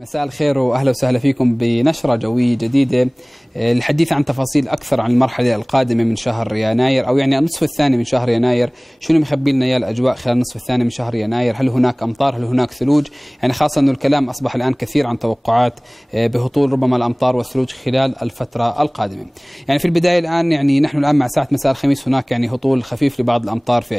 مساء الخير وأهلا وسهلا فيكم بنشرة جوية جديدة. الحديث عن تفاصيل أكثر عن المرحلة القادمة من شهر يناير أو يعني النصف الثاني من شهر يناير. شنو مخبي لنا إياه الأجواء خلال النصف الثاني من شهر يناير؟ هل هناك أمطار؟ هل هناك ثلوج؟ يعني خاصة إنه الكلام أصبح الآن كثير عن توقعات بهطول ربما الأمطار والثلوج خلال الفترة القادمة. يعني في البداية الآن يعني نحن الآن مع ساعة مساء الخميس هناك يعني هطول خفيف لبعض الأمطار في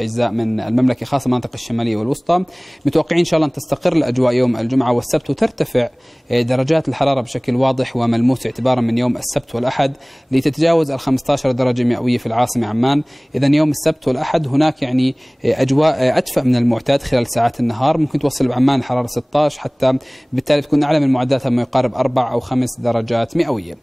أجزاء من المملكة خاصة المناطق الشمالية والوسطى. متوقعين إن شاء الله أن تستقر الأجواء يوم الجمعة والسبت وترتفع درجات الحرارة بشكل واضح وملموس اعتبارا من يوم السبت والأحد لتتجاوز ال 15 درجة مئوية في العاصمة عمان. إذا يوم السبت والأحد هناك يعني أجواء أدفأ من المعتاد خلال ساعات النهار. ممكن توصل بعمان الحرارة 16 حتى بالتالي تكون أعلى من معداتها ما يقارب أربع أو خمس درجات مئوية.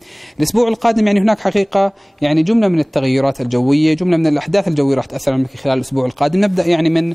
الأسبوع القادم يعني هناك حقيقة يعني جملة من التغيرات الجوية جملة من الأحداث الجوية راح تأثر على خلال الأسبوع القادم. نبدأ يعني من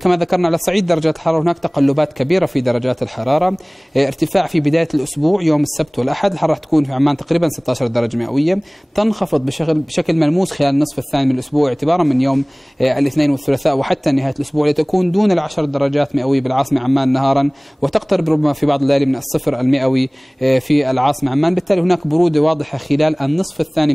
كما ذكرنا على صعيد درجات الحرارة هناك تقلبات كبيرة في درجات الحرارة. ارتفاع في بداية الأسبوع يوم السبت والأحد. الحرارة تكون في عمان تقريبا 16 درجة مئوية. تنخفض بشكل بشكل ملموس خلال النصف الثاني من الأسبوع اعتبارا من يوم الاثنين والثلاثاء وحتى نهاية الأسبوع. لتكون دون العشر درجات مئوية بالعاصمة عمان نهارا وتقترب ربما في بعض الليالي من الصفر المئوي في العاصمة عمان. بالتالي هناك برودة واضحة خلال النصف الثاني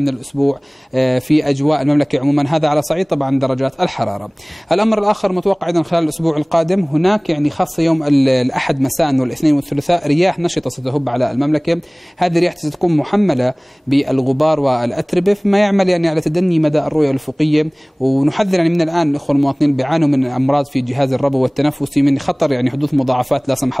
من الأسبوع في أجواء المملكة عموما. هذا على صعيد طبعا درجات الحرارة. الأمر الآخر متوقع أيضا خلال الأسبوع القادم. هناك يعني خاصة يوم الأحد مساء والاثنين والثلاثاء رياح نشطة ستهب على المملكة. هذه الرياح ستكون محملة بالغبار والأتربة فيما يعمل يعني على تدني مدى الرؤية الأفقية. ونحذر يعني من الآن الإخوة المواطنين بيعانوا من أمراض في جهاز الربو والتنفسي من خطر يعني حدوث مضاعفات لا سمح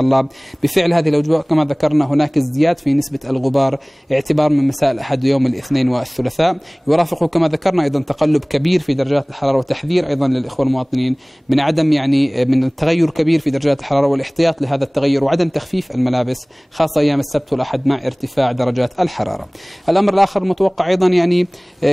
الله. بفعل هذه الأجواء كما ذكرنا هناك ازدياد في نسبة الغبار اعتبار من مساء الأحد ويوم الاثنين والثلاثاء. يرافقه كما ذكرنا أيضا تقلب كبير في درجات الحرارة وتحذير أيضا للإخوة المواطنين من عدم يعني من التغير كبير في درجات الحرارة والإحتياط لهذا التغير وعدم تخفيف الملابس. خاصة أيام السبت والأحد مع ارتفاع درجات الحرارة. الأمر الآخر المتوقع أيضا يعني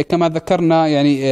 كما ذكرنا يعني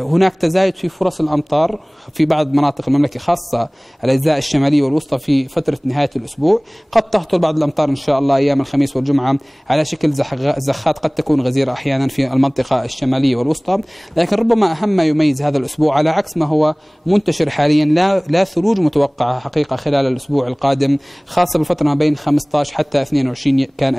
هناك تزايد في فرص الأمطار في بعض مناطق المملكة خاصة الأجزاء الشمالية والوسطى في فترة نهاية الأسبوع. قد تهطل بعض الأمطار إن شاء الله أيام الخميس والجمعة على شكل زخات قد تكون غزيرة أحيانا في المنطقة الشمالية والوسطى. لكن ربما أهم ما يميز هذا الأسبوع على عكس ما هو منتشر حاليا لا لا ثلوج متوقعة حقيقة خلال الأسبوع القادم خاصة بالفترة ما بين 15 حتى 22 كان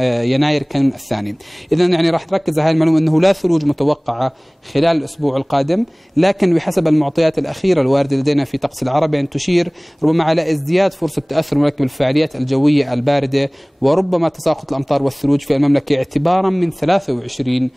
يناير كان الثاني. إذا يعني راح تركز على المعلومة أنه لا ثلوج متوقعة خلال الأسبوع القادم لكن بحسب المعطيات الأخيرة الواردة لدينا في طقس العرب يعني تشير ربما على ازدياد فرصة تأثر المملكة بالفعاليات الجوية الباردة وربما تساقط الأمطار والثلوج في المملكة اعتبارا من 23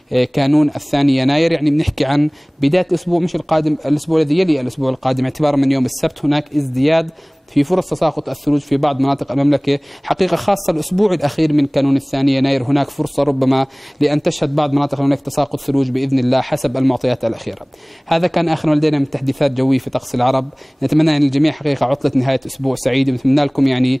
كانون الثاني يناير. يعني بنحكي عن بداية الأسبوع مش القادم الأسبوع الذي يلي الأسبوع القادم اعتبارا من يوم السبت هناك ازدياد في فرص تساقط الثلوج في بعض مناطق المملكة. حقيقة خاصة الأسبوع الأخير من كانون الثاني يناير. هناك فرصة ربما لأن تشهد بعض مناطق المملكة تساقط ثلوج بإذن الله حسب المعطيات الأخيرة. هذا كان آخر ما لدينا من تحديثات جوية في طقس العرب. نتمنى أن الجميع حقيقة عطلة نهاية أسبوع سعيدة ونتمنى لكم يعني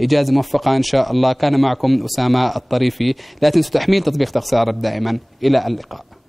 إجازة موفقة إن شاء الله. كان معكم أسامة الطريفي. لا تنسوا تحميل تطبيق طقس العرب دائما. إلى اللقاء.